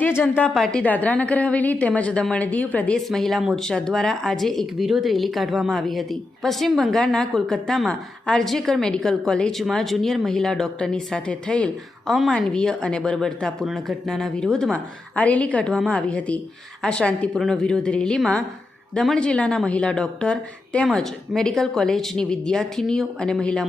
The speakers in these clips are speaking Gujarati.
ભારતીય જનતા પાર્ટી દાદરાનગર હવેલી તેમજ દમણ દીવ પ્રદેશ મહિલા મોરચા દ્વારા આજે એક વિરોધ રેલી કાઢવામાં આવી હતી. પશ્ચિમ બંગાળના કોલકાતામાં આરજેકર મેડિકલ કોલેજમાં જુનિયર મહિલા ડોક્ટરની સાથે થયેલ અમાનવીય અને બર્બરતાપૂર્ણ ઘટનાના વિરોધમાં આ રેલી કાઢવામાં આવી હતી. આ શાંતિપૂર્ણ વિરોધ રેલીમાં દમણ જિલ્લાના મહિલા ડોક્ટર તેમજ મેડિકલ કોલેજની વિદ્યાર્થિનીઓ અને મહિલા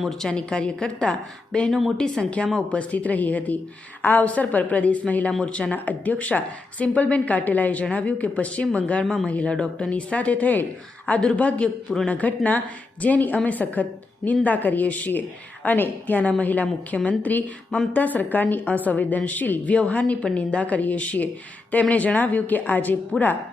મોરચાની કાર્યકર્તા બહેનો મોટી સંખ્યામાં ઉપસ્થિત રહી હતી. આ અવસર પર પ્રદેશ મહિલા મોરચાના અધ્યક્ષા સિમ્પલબેન કાટેલાએ જણાવ્યું કે પશ્ચિમ બંગાળમાં મહિલા ડૉક્ટરની સાથે થયેલ આ દુર્ભાગ્યપૂર્ણ ઘટના, જેની અમે સખત નિંદા કરીએ છીએ. અને ત્યાંના મહિલા મુખ્યમંત્રી મમતા સરકારની અસંવેદનશીલ વ્યવહારની પણ નિંદા કરીએ છીએ. તેમણે જણાવ્યું કે આજે પૂરા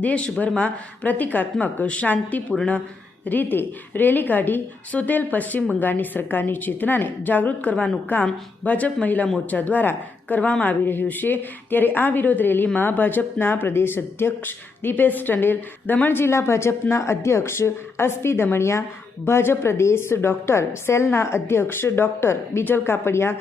દેશભરમાં પ્રતિકાત્મક શાંતિપૂર્ણ રીતે રેલી કાઢી સુતેલ પશ્ચિમ બંગાળની સરકારની ચેતનાને જાગૃત કરવાનું કામ ભાજપ મહિલા મોરચા દ્વારા કરવામાં આવી રહ્યું છે. ત્યારે આ વિરોધ રેલીમાં ભાજપના પ્રદેશ અધ્યક્ષ દીપેશ ટંડેલ, દમણ જિલ્લા ભાજપના અધ્યક્ષ અસ્પી દમણિયા, ભાજપ પ્રદેશ ડોક્ટર સેલના અધ્યક્ષ ડોક્ટર બીજલ કાપડિયા,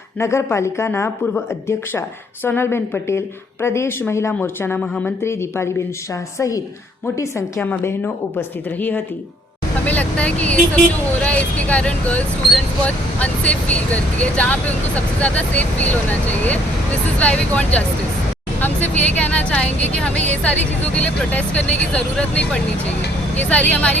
નગરપાલિકાના પૂર્વ અધ્યક્ષા સોનલબેન પટેલ, પ્રદેશ મહિલા મોરચાના મહામંત્રી દીપાલીબેન શાહ સહિત મોટી સંખ્યામાં બહેનો ઉપસ્થિત રહી હતી. हमें लगता है कि ये सब जो हो रहा है, इसके कारण गर्ल्स स्टूडेंट्स बहुत अनसेफ फील करती है, जहाँ पे उनको सबसे ज़्यादा सेफ़ फील होना चाहिए। This is why we want justice हम सिर्फ़ ये कहना चाहेंगे कि हमें ये सारी चीज़ों के लिए प्रोटेस्ट करने की ज़रूरत नहीं पड़नी चाहिए। ये सारी हमारी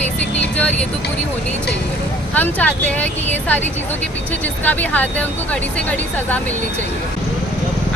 बेसिक नीड्स है और ये तो पूरी होनी ही चाहिए। हम चाहते हैं कि ये सारी चीज़ों के पीछे जिसका भी हाथ है, उनको कड़ी से कड़ी सज़ा मिलनी चाहिए।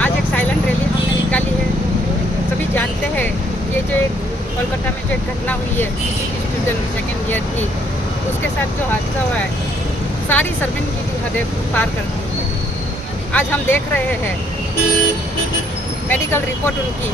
आज एक साइलेंट रैली हमने निकाली है। सभी जानते हैं, ये जो कोलकाता में जो एक घटना हुई है पीजी की स्टूडेंट सेकेंड ईयर की उसके साथ जो हादसा हुआ है, सारी शर्मिंदगी की हदें पार कर दी है। आज हम देख रहे हैं मेडिकल रिपोर्ट उनकी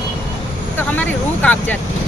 तो हमारी रूह काँप जाती है।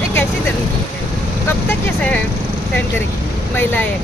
ये कैसी तरीकी है। कब तक ये सहन सहन करेगी महिलाएँ?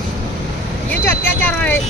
ये जो अत्याचार हो रहे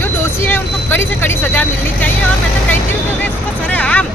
जो दोषी है, उनको कड़ी से कड़ी सजा मिलनी चाहिए और मैं तो कहती हूँ कि इसको सरेआम,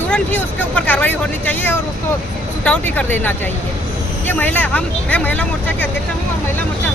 तुरंत ही उसके ऊपर कार्रवाई होनी चाहिए और उसको शूट आउट ही कर देना चाहिए। ये महिला, हम, मैं महिला मोर्चा की अध्यक्ष हूँ और महिला मोर्चा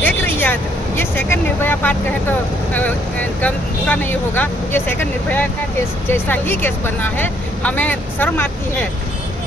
देख रही है ये सेकंड निर्भया पार्ट कहे तो पूरा नहीं होगा। ये सेकंड निर्भया का केस, जैसा ही केस बना है, हमें शर्म आती है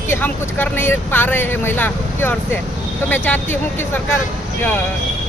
कि हम कुछ कर नहीं पा रहे हैं महिला की ओर से। तो मैं चाहती हूँ कि सरकार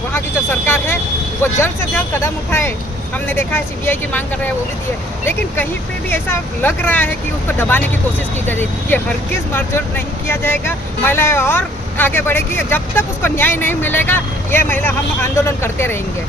वहाँ की जो सरकार है, वो जल्द से जल्द कदम उठाए। हमने देखा है सीबीआई की मांग कर रहे हैं, वो भी दिए। लेकिन कहीं पे भी ऐसा लग रहा है कि उसको दबाने की कोशिश की जा रही है। ये हरगिज मर्जर नहीं किया जाएगा। महिलाएँ और आगे बढ़ेगी। जब तक उसको न्याय नहीं मिलेगा, ये महिला हम आंदोलन करते रहेंगे।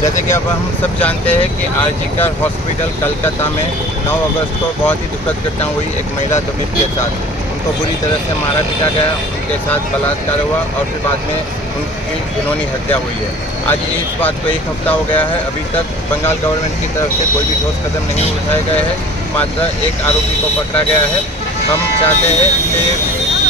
जैसे कि अब हम सब जानते हैं कि आरजिकर हॉस्पिटल कलकत्ता में 9 अगस्त को बहुत ही दुखद घटना हुई। एक महिला ज़मीन के साथ। उनको बुरी तरह से मारा पीटा गया, उनके साथ बलात्कार हुआ और फिर बाद में उनकी घिनौनी हत्या हुई है। आज इस बात को एक हफ़्ता हो गया है, अभी तक बंगाल गवर्नमेंट की तरफ़ से कोई भी ठोस कदम नहीं उठाए गए हैं, मात्र एक आरोपी को पकड़ा गया है। हम चाहते हैं कि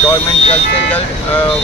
गवर्नमेंट जल्द से जल्द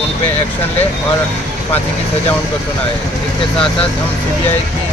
उन पर एक्शन ले और फांसी की सज़ा उनको सुनाए। इसके साथ साथ हम सीबीआई की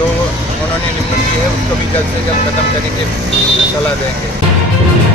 जो उन्होंने नियुक्त की है, उसको भी जल्द से जल्द खत्म करने की सलाह देंगे।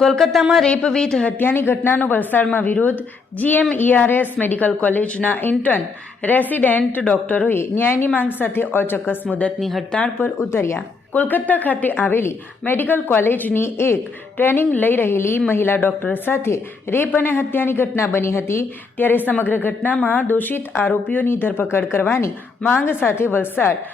કોલકાતામાં રેપ વિથ હત્યાની ઘટનાનો વલસાડમાં વિરોધ. જીએમઈઆરએસ મેડિકલ કોલેજના ઇન્ટર્ન રેસિડેન્ટ ડોક્ટરોએ ન્યાયની માંગ સાથે અચોક્કસ મુદતની હડતાળ પર ઉતર્યા. કોલકાતા ખાતે આવેલી મેડિકલ કોલેજની એક ટ્રેનિંગ લઈ રહેલી મહિલા ડોક્ટર સાથે રેપ અને હત્યાની ઘટના બની હતી. ત્યારે સમગ્ર ઘટનામાં દોષિત આરોપીઓની ધરપકડ કરવાની માંગ સાથે વલસાડ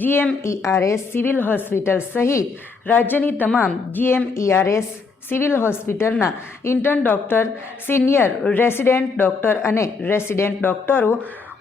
જીએમઈઆરએસ સિવિલ હોસ્પિટલ સહિત રાજ્યની તમામ જીએમઈઆરએસ સિવિલ હોસ્પિટલના intern doctor, senior resident doctor અને રેસિડેન્ટ ડૉક્ટરો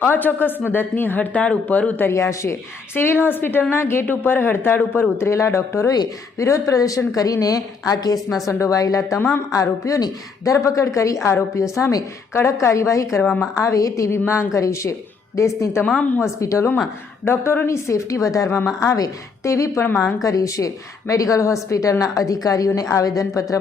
અચોક્કસ મુદતની હડતાળ ઉપર ઉતર્યા છે. સિવિલ હોસ્પિટલના ગેટ ઉપર હડતાળ ઉપર ઉતરેલા ડૉક્ટરોએ વિરોધ પ્રદર્શન કરીને આ કેસમાં સંડોવાયેલા તમામ આરોપીઓની ધરપકડ કરી આરોપીઓ સામે કડક કાર્યવાહી કરવામાં આવે તેવી માંગ કરી છે. દેશની તમામ હોસ્પિટલોમાં ડૉક્ટરોની સેફટી વધારવામાં આવે તેવી પણ માંગ કરી છે. મેડિકલ હોસ્પિટલના અધિકારીઓને આવેદનપત્ર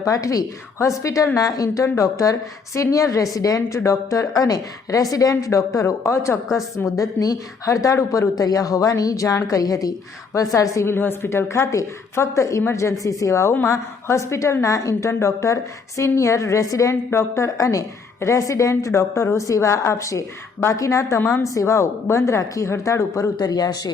પાઠવી હોસ્પિટલના intern doctor, senior resident doctor અને રેસિડેન્ટ ડૉક્ટરો અચોક્કસ મુદ્દતની હડતાળ ઉપર ઉતર્યા હોવાની જાણ કરી હતી. વલસાડ સિવિલ હોસ્પિટલ ખાતે ફક્ત ઇમરજન્સી સેવાઓમાં હોસ્પિટલના intern doctor, senior resident doctor અને રેસિડેન્ટ ડોક્ટરો સેવા આપશે. બાકીના તમામ સેવાઓ બંધ રાખી હડતાળ ઉપર ઉતર્યા છે.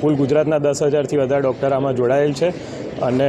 કુલ ગુજરાતના દસ હજારથી વધારે ડૉક્ટર આમાં જોડાયેલ છે અને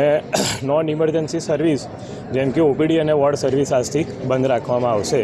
નોન ઇમરજન્સી સર્વિસ જેમ કે ઓપીડી અને વોર્ડ સર્વિસ આજથી બંધ રાખવામાં આવશે.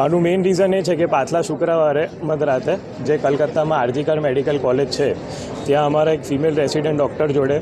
આનું મેઇન રીઝન એ છે કે પાછલા શુક્રવારે મધરાતે જે કલકત્તામાં આરજીકર મેડિકલ કોલેજ છે, ત્યાં અમારા એક ફિમેલ રેસિડેન્ટ ડૉક્ટર જોડે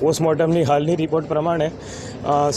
પોસ્ટમોર્ટમની હાલની રિપોર્ટ પ્રમાણે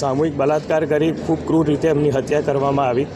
સામૂહિક બલાત્કાર કરી ખૂબ ક્રૂર રીતે એમની હત્યા કરવામાં આવી.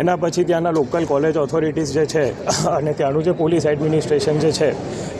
એના પછી ત્યાંના લોકલ કોલેજ ઓથોરિટીઝ જે છે, અને ત્યાંનું જે પોલીસ એડમિનિસ્ટ્રેશન જે છે,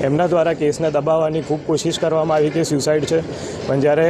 એમના દ્વારા કેસને દબાવવાની ખૂબ કોશિશ કરવામાં આવી કે સ્યુસાઇડ છે. પણ જ્યારે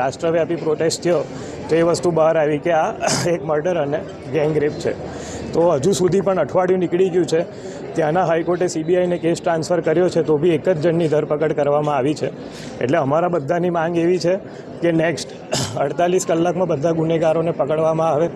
રાષ્ટ્રવ્યાપી પ્રોટેસ્ટ થયો, તો એ વસ્તુ બહાર આવી કે આ એક મર્ડર અને ગેંગ છે. તો હજુ સુધી પણ અઠવાડિયું નીકળી ગયું છે. ત્યાંના હાઈકોર્ટે સીબીઆઈને કેસ ટ્રાન્સફર કર્યો છે, તો બી એક જ જણની ધરપકડ કરવામાં આવી છે. એટલે અમારા બધાની માંગ એવી છે કે નેક્સ્ટ અડતાલીસ કલાકમાં બધા ગુનેગારોને પકડવામાં આવે.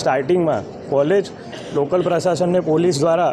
સ્ટાર્ટિંગમાં કોલેજ લોકલ પ્રશાસનને પોલીસ દ્વારા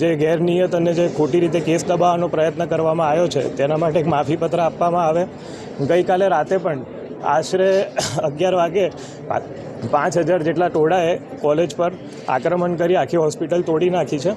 જે ગેરનિયત અને જે ખોટી રીતે કેસ દબાવવાનો પ્રયત્ન કરવામાં આવ્યો છે, તેના માટે એક માફીપત્ર આપવામાં આવે. ગઈકાલે રાતે પણ આશરે અગિયાર વાગે પાંચ હજાર જેટલા ટોળાએ કોલેજ પર આક્રમણ કરી, આખી હોસ્પિટલ તોડી નાખી છે.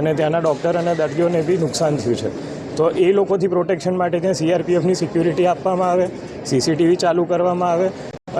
અને ત્યાંના ડૉક્ટર અને દર્દીઓને બી નુકસાન થયું છે. તો એ લોકોથી પ્રોટેક્શન માટે ત્યાં સીઆરપીએફની સિક્યુરિટી આપવામાં આવે સીસીટીવી ચાલુ કરવામાં આવે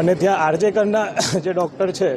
અને ત્યાં આરજેકરના જે ડૉક્ટર છે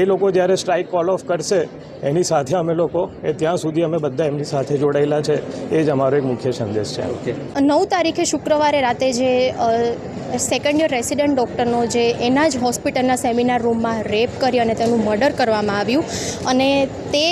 એ લોકો જ્યારે સ્ટ્રાઇક કોલ ઓફ કરશે એની સાથે અમે લોકો એ ત્યાં સુધી અમે બધા એમની સાથે જોડાયેલા છે. એ જ અમારો એક મુખ્ય સંદેશ છે. નવ તારીખે શુક્રવારે રાતે જે સેકન્ડ યર રેસિડન્ટ ડૉક્ટરનો જે એના જ હોસ્પિટલના સેમિનાર રૂમમાં રેપ કરી અને તેનું મર્ડર કરવામાં આવ્યું. અને તે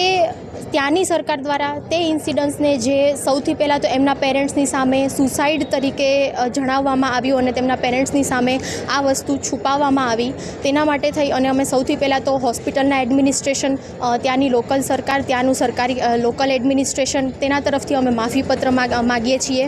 ત્યાંની સરકાર દ્વારા તે ઇન્સિડન્ટ્સને જે સૌથી પહેલાં તો એમના પેરેન્ટ્સની સામે સુસાઇડ તરીકે જણાવવામાં આવ્યું અને તેમના પેરેન્ટ્સની સામે આ વસ્તુ છુપાવવામાં આવી. તેના માટે થઈ અને અમે સૌથી પહેલાં તો હોસ્પિટલના એડમિનિસ્ટ્રેશન ત્યાંની લોકલ સરકાર, ત્યાંનું સરકારી લોકલ એડમિનિસ્ટ્રેશન તેના તરફથી અમે માફીપત્ર માગ માગીએ છીએ.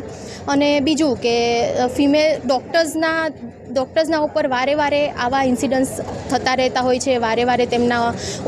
અને બીજું કે ફિમેલ ડૉક્ટર્સના ડૉક્ટર્સના ઉપર વારે વારે આવા ઇન્સિડન્ટ્સ થતા રહેતા હોય છે. વારે વારે તેમના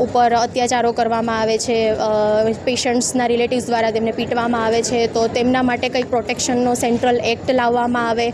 ઉપર અત્યાચારો કરવામાં આવે છે. પેશન્ટ્સના રિલેટિવ્સ દ્વારા તેમને પીટવામાં આવે છે, તો તેમના માટે કંઈક પ્રોટેક્શનનો સેન્ટ્રલ એક્ટ લાવવામાં આવે?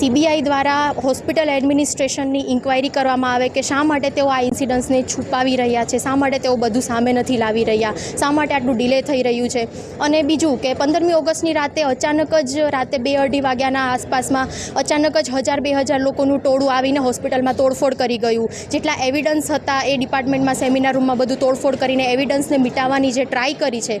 સીબીઆઈ દ્વારા હોસ્પિટલ એડમિનિસ્ટ્રેશનની ઇન્ક્વાયરી કરવામાં આવે કે શા માટે તેઓ આ ઇન્સિડન્ટ્સને છુપાવી રહ્યા છે? શા માટે તેઓ બધું સામે નથી લાવી રહ્યા? શા માટે આટલું ડિલે થઈ રહ્યું છે? અને બીજું કે પંદરમી ઓગસ્ટની રાતે અચાનક જ રાતે બે અઢી વાગ્યાના આસપાસમાં અચાનક જ હજાર બે હજાર લોકોનું ટોળું આવીને હોસ્પિટલમાં તોડફોડ કરી ગયું. જેટલા એવિડન્સ હતા એ ડિપાર્ટમેન્ટમાં સેમિનાર રૂમમાં બધું તોડફોડ કરીને એવિડન્સને મિટાવવાની જે ટ્રાય કરી છે,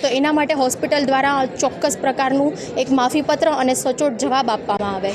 તો એના માટે હોસ્પિટલ દ્વારા ચોક્કસ પ્રકારનું એક માફીપત્ર અને સચોટ જવાબ આપવામાં આવે.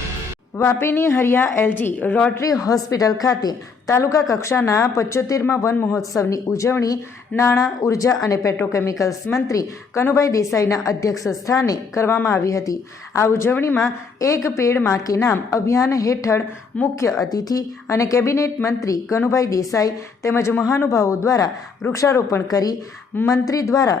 વાપીની હરિયા એલજી રોટરી હોસ્પિટલ ખાતે તાલુકા કક્ષાના પંચોતેરમાં વન મહોત્સવની ઉજવણી નાણાં, ઊર્જા અને પેટ્રોકેમિકલ્સ મંત્રી કનુભાઈ દેસાઈના અધ્યક્ષ સ્થાને કરવામાં આવી હતી. આ ઉજવણીમાં એક પેડમાં કે નામ અભિયાન હેઠળ મુખ્ય અતિથિ અને કેબિનેટ મંત્રી કનુભાઈ દેસાઈ તેમજ મહાનુભાવો દ્વારા વૃક્ષારોપણ કરી મંત્રી દ્વારા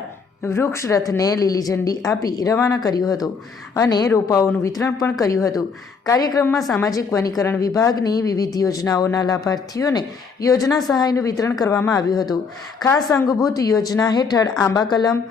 વૃક્ષ રથને લીલી ઝંડી આપી રવાના કર્યું હતું અને રોપાઓનું વિતરણ પણ કર્યું હતું. કાર્યક્રમમાં સામાજિક વનીકરણ વિભાગની વિવિધ યોજનાઓના લાભાર્થીઓને યોજના સહાયનું વિતરણ કરવામાં આવ્યું હતું. ખાસ અંગભૂત યોજના હેઠળ આંબા કલમ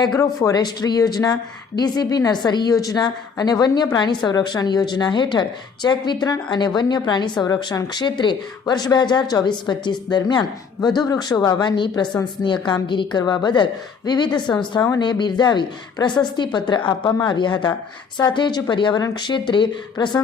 એગ્રો ફોરેસ્ટ્રી યોજના, ડીસીપી નર્સરી યોજના અને વન્ય પ્રાણી સંરક્ષણ યોજના હેઠળ ચેક વિતરણ અને વન્ય પ્રાણી સંરક્ષણ ક્ષેત્રે વર્ષ બે હજાર ચોવીસ પચીસ દરમિયાન વધુ વૃક્ષો વાવવાની પ્રશંસનીય કામગીરી કરવા બદલ વિવિધ સંસ્થાઓને બિરદાવી પ્રશસ્તિપત્ર આપવામાં આવ્યા હતા. સાથે જ પર્યાવરણ ક્ષેત્રે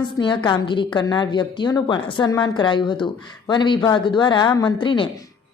પ્રશંસનીય કામગીરી કરનાર વ્યક્તિઓનું પણ સન્માન કરાયું હતું. વન વિભાગ દ્વારા મંત્રીને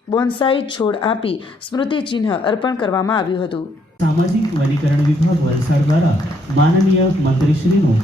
બોન્સાઈ છોડ આપી સ્મૃતિચિહ્ન અર્પણ કરવામાં આવ્યું હતું. સામાજિક વનીકરણ વિભાગ વલસાડ દ્વારા માનનીય મંત્રીશ્રીનું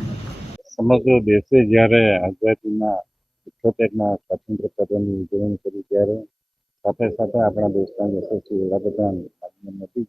સમગ્ર દેશે જ્યારે આઝાદીના ઇઠોતેરના સ્વાતંત્ર્ય પર્વની ઉજવણી કરી ત્યારે સાથે સાથે આપણા દેશના યશસ્વી વડાપ્રધાન નરેન્દ્ર મોદી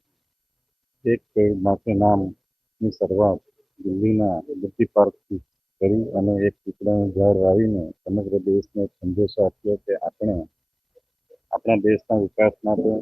એક માથે નામની શરૂઆત દિલ્હીના લિબર્ટી પાર્કથી કરી અને એક પીપળાનું ઝાડ વાવીને સમગ્ર દેશને સંદેશો આપ્યો કે આપણે આપણા દેશના વિકાસ માટે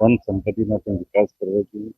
વન સંપત્તિનો પણ વિકાસ કરવો જોઈએ.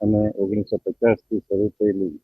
અને ઓગણીસો પચાસથી શરૂ થયેલી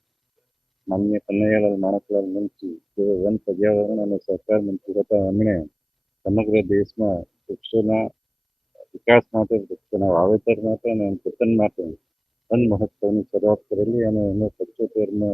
માનનીય કનૈયાલાલ માણકલાલ મંત્રી જેઓ વન પર્યાવરણ અને સહકાર મંત્રી હતા, એમણે સમગ્ર દેશમાં વૃક્ષોના વિકાસ માટે, વૃક્ષોના વાવેતર માટે અને જતન માટે વન મહોત્સવની શરૂઆત કરેલી અને એમણે પંચોતેરમો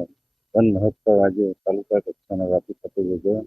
વન મહોત્સવ આજે તાલુકા કક્ષાના વાપી ખાતે યોજાયો.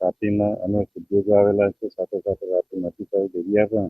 વાપીમાં અનેક ઉદ્યોગો આવેલા છે, સાથે સાથે વાપી નદી સાઈડ દરિયા પણ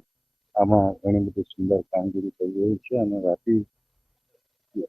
આમાં ઘણી બધી સુંદર કામગીરી કરી રહી છે અને વાપી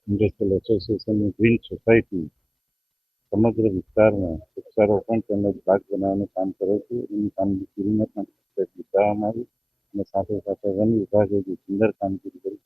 ઇન્ડસ્ટ્રીયલ એસોસિએશનની ગ્રીન સોસાયટી સમગ્ર વિસ્તારમાં વૃક્ષારોપણ તેમજ ભાગ બનાવવાનું કામ કરે છે. એની કામગીરીને પણ બતાવવામાં આવી અને સાથે સાથે વન વિભાગે જે સુંદર કામગીરી કરી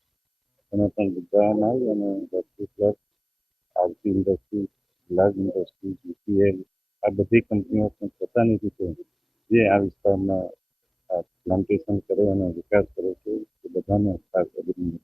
એને પણ બતાવવામાં આવી અને plus Aarti industry glass industry GPL આ બધી કંપનીઓ પણ પોતાની રીતે જે આ વિસ્તારમાં પ્લાન્ટેશન કરે અને વિકાસ કરે છે, એ બધાને ખાસ અભિનંદન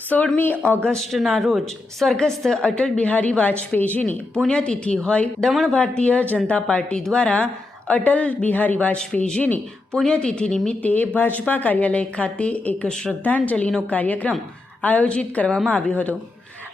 સોળમી ઓગસ્ટના રોજ સ્વર્ગસ્થ અટલ બિહારી વાજપેયીજીની પુણ્યતિથિ હોય દમણ ભારતીય જનતા પાર્ટી દ્વારા અટલ બિહારી વાજપેયીજીની પુણ્યતિથિ નિમિત્તે ભાજપા કાર્યાલય ખાતે એક શ્રદ્ધાંજલિનો કાર્યક્રમ આયોજિત કરવામાં આવ્યો હતો.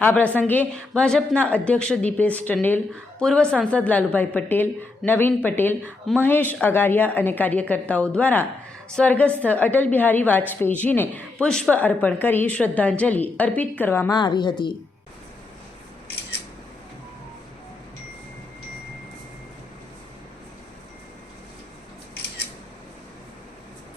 આ પ્રસંગે ભાજપના અધ્યક્ષ દીપેશ ટંડેલ, પૂર્વ સાંસદ લાલુભાઈ પટેલ, નવીન પટેલ, મહેશ અગારિયા અને કાર્યકર્તાઓ દ્વારા સ્વર્ગસ્થ અટલ બિહારી વાજપેયીજીને પુષ્પ અર્પણ કરી શ્રદ્ધાંજલિ અર્પિત કરવામાં આવી હતી.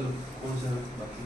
चलो कौन सा है बाकी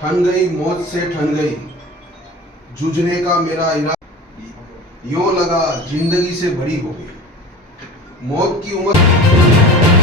ठन गई मौत से ठन गई जूझने का मेरा इरादा यो लगा ज़िंदगी से भरी हो गई। मौत की उम्र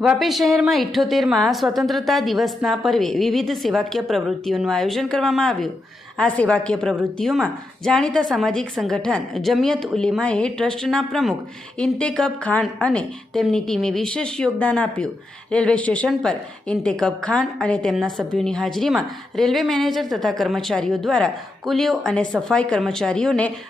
વાપી શહેરમાં ઇઠ્ઠોતેરમાં સ્વતંત્રતા દિવસના પર્વે વિવિધ સેવાકીય પ્રવૃત્તિઓનું આયોજન કરવામાં આવ્યું. આ સેવાકીય પ્રવૃત્તિઓમાં જાણીતા સામાજિક સંગઠન જમિયત ઉલેમાએ ટ્રસ્ટના પ્રમુખ ઇન્તેકબ ખાન અને તેમની ટીમે વિશેષ યોગદાન આપ્યું. રેલવે સ્ટેશન પર ઇન્તેકબ ખાન અને તેમના સભ્યોની હાજરીમાં રેલવે મેનેજર તથા કર્મચારીઓ દ્વારા કુલીઓ અને સફાઈ કર્મચારીઓને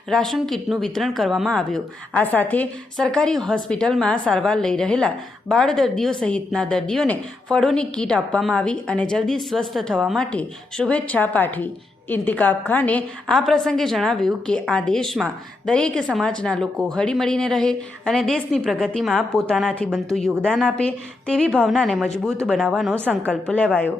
રાશન કીટનું વિતરણ કરવામાં આવ્યું. આ સાથે સરકારી હોસ્પિટલમાં સારવાર લઈ રહેલા બાળ દર્દીઓ સહિતના દર્દીઓને ફળોની કીટ આપવામાં આવી અને જલ્દી સ્વસ્થ થવા માટે શુભેચ્છા પાઠવી. ઇન્તિકાબ ખાને આ પ્રસંગે જણાવ્યું કે આ દેશમાં દરેક સમાજના લોકો હળીમળીને રહે અને દેશની પ્રગતિમાં પોતાનાથી બનતું યોગદાન આપે તેવી ભાવનાને મજબૂત બનાવવાનો સંકલ્પ લેવાયો.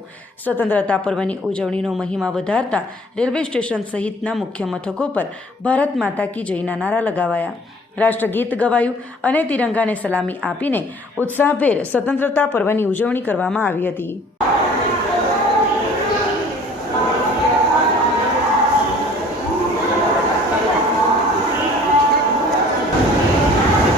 સ્વતંત્રતા પર્વની ઉજવણીનો મહિમા વધારતા રેલવે સ્ટેશન સહિતના મુખ્ય મથકો પર ભારત માતા કી જયના નારા લગાવાયા. રાષ્ટ્રગીત ગવાયું અને તિરંગાને સલામી આપીને ઉત્સાહભેર સ્વતંત્રતા પર્વની ઉજવણી કરવામાં આવી હતી.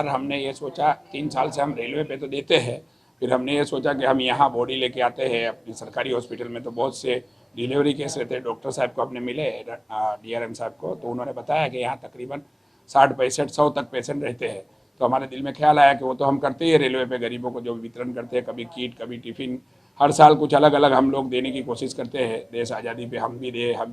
बार हमने ये सोचा, तीन साल से हम रेलवे पे तो देते हैं। फिर हमने ये सोचा कि हम यहाँ बॉडी लेके आते हैं, अपनी सरकारी हॉस्पिटल में तो बहुत से डिलीवरी केस रहते हैं। डॉक्टर साहब को अपने मिले डीआरएम साहब को तो उन्होंने बताया कि यहाँ तकरीबन साठ पैंसठ, सौ तक पेशेंट रहते हैं। तो हमारे दिल में ख्याल आया कि वो तो हम करते ही रेलवे पे, गरीबों को जो वितरण करते हैं, कभी किट, कभी टिफ़िन, हर साल कुछ अलग अलग हम लोग देने की कोशिश करते हैं। देश आज़ादी पे हम भी दे हम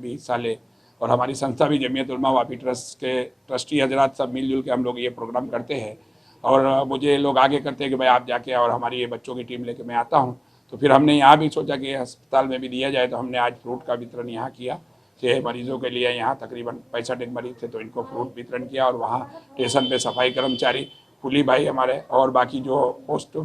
भी हिस्सा ले। और हमारी संस्था भी जमीयत उलमा वापी ट्रस्ट के ट्रस्टी हजरात सब मिलजुल के हम लोग ये प्रोग्राम करते हैं। और मुझे लोग आगे करते हैं कि भाई आप जाके और हमारी ये बच्चों की टीम लेके मैं आता हूँ। तो फिर हमने यहाँ भी सोचा कि अस्पताल में भी दिया जाए तो हमने आज फ्रूट का वितरण यहाँ किया। छः मरीजों के लिए यहाँ तकरीबन पैंसठ एक मरीज़ थे तो इनको फ्रूट वितरण किया और वहाँ स्टेशन पे सफ़ाई कर्मचारी पुली भाई हमारे और बाकी जो पोस्ट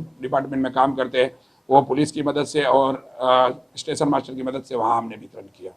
डिपार्टमेंट में काम करते हैं, वो पुलिस की मदद से और स्टेशन मास्टर की मदद से वहाँ हमने वितरण किया।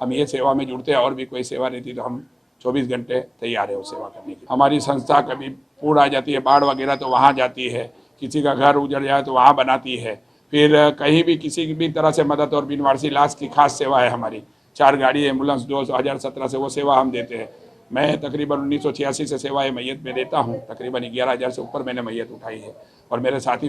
हम ये सेवा में जुड़ते हैं और भी कोई सेवा रहती तो हम 24 घंटे तैयार है वो सेवा करने की हमारी संस्था कभी पूर आ जाती है, बाढ़ वगैरह तो वहाँ जाती है, किसी का घर उजड़ जाए तो वहाँ बनाती है। फिर कहीं भी किसी भी तरह से मदद और बिन वारसी इलाज की खास सेवा है हमारी। चार गाड़ी, एंबुलेंस, दो हज़ार सत्रह से वो सेवा हम देते हैं। मैं तकरीबन उन्नीस सौ छियासी से सेवाएँ मैयत में देता हूँ, तकरीबन ग्यारह हज़ार से ऊपर मैंने मैयत उठाई है। और मेरे साथी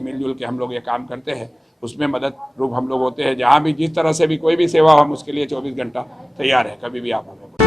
मिलजुल के हम लोग ये काम करते हैं। उसमें मदद रूप हम लोग होते हैं जहाँ भी जिस तरह से भी कोई भी सेवा हो हम उसके लिए चौबीस घंटा तैयार है कभी भी आप हमें